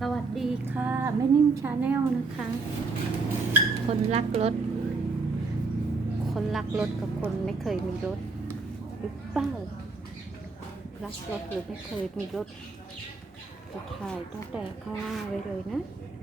สวัสดีค่ะแม่นิ่มชาแนลนะคะ คนรักรถ คนรักรถกับคนไม่เคยมีรถหรือเปล่ารักรถหรือไม่เคยมีรถจะถ่ายตั้งแต่ข้างหน้าไว้เลยนะ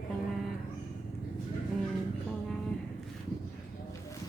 ข้างหน้าอืมข้างหน้า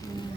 อืม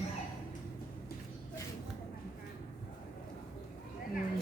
อืม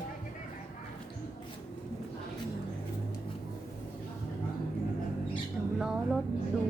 ดูล้อ รถดู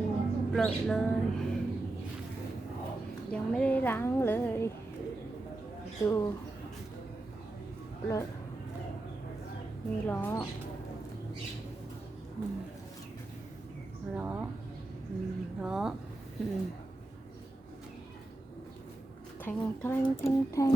เปลอะเลย ยังไม่ได้ล้างเลย ดูเปลอะมีล้อล้อล้อแทงแทงแทงแทง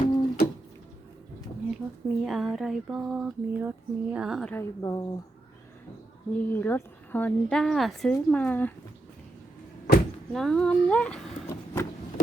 ในรถมีอะไรบอมีรถมีอะไรบอ นี่รถฮอนด้าซื้อมานานแล้ว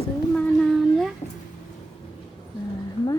ซื้อมานานแล้วเออมา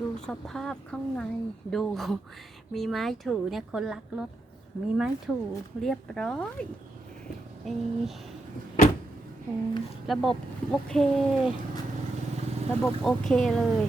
ดูสภาพข้างใน ดู มีไม้ถูเนี่ยคนรักรถ มีไม้ถูเรียบร้อยไอระบบโอเค ระบบโอเคเลย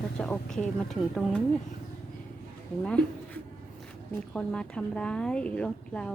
ก็จะโอเคมาถึงตรงนี้ เห็นไหม มีคนมาทำร้ายรถเรา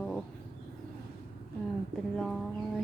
เป็นรอย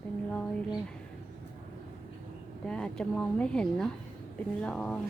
เป็นรอยเลยแต่อาจจะมองไม่เห็นเนาะ เป็นรอย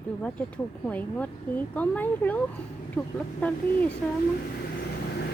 หรือว่าจะถูกหวยงวดนี้ก็ไม่รู้ ถูกลอตเตอรี่ซะมั้ง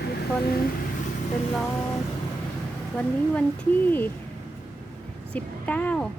มีคนเป็นรอย วันนี้วันที่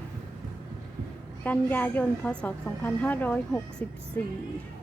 19 กันยายน พศ 2564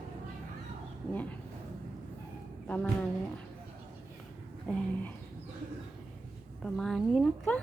เนี่ย ประมาณเนี่ยประมาณนี้นะคะ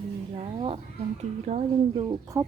มีล้วยังดีล้วยังอยู่ครบ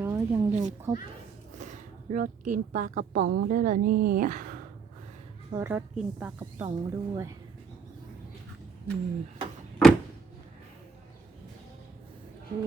ล้อยังอยู่ครบ รถกินปลากระป๋องด้วยเหรอเนี่ยรถกินปลากระป๋องด้วย อืม นี่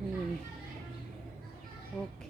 นี่โอเค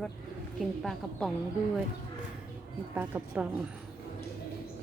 รถกินปลากระป๋องด้วยกินปลากระป๋อง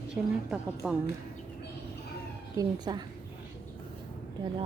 ใช่ไหมปลากระป๋อง กินซะเดี๋ยวเรา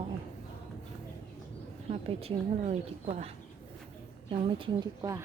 มาไปทิ้งเลยดีกว่า ยังไม่ทิ้งดีกว่า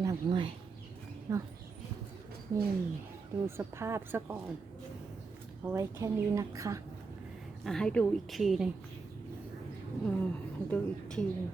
หลังใหม่เนาะนี่ดูสภาพซะก่อน เอาไว้แค่นี้นะคะอะ ให้ดูอีกทีหนึงอืมดูอีกทีนึง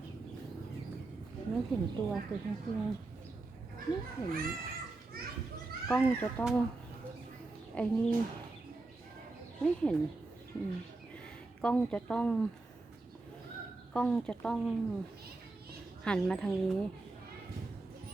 ไม่เห็นตัวแต่จริงๆไม่เห็นกล้องจะต้องไอ้นี่ไม่เห็นกล้องจะต้อง กล้องจะต้องหันมาทางนี้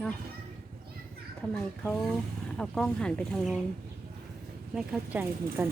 เนาะทำไมเขาเอากล้องหันไปทางโน้นไม่เข้าใจเหมือนกัน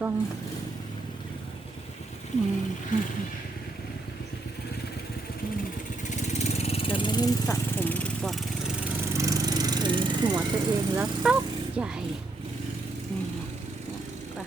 กล้องจะไม่เล่นสระผมดีกว่าเห็นหัวตัวเองแล้วตกใจนี่ปะ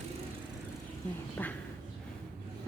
นี่ปะ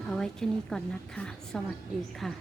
เอาไว้แค่นี้ก่อนนะคะ สวัสดีค่ะ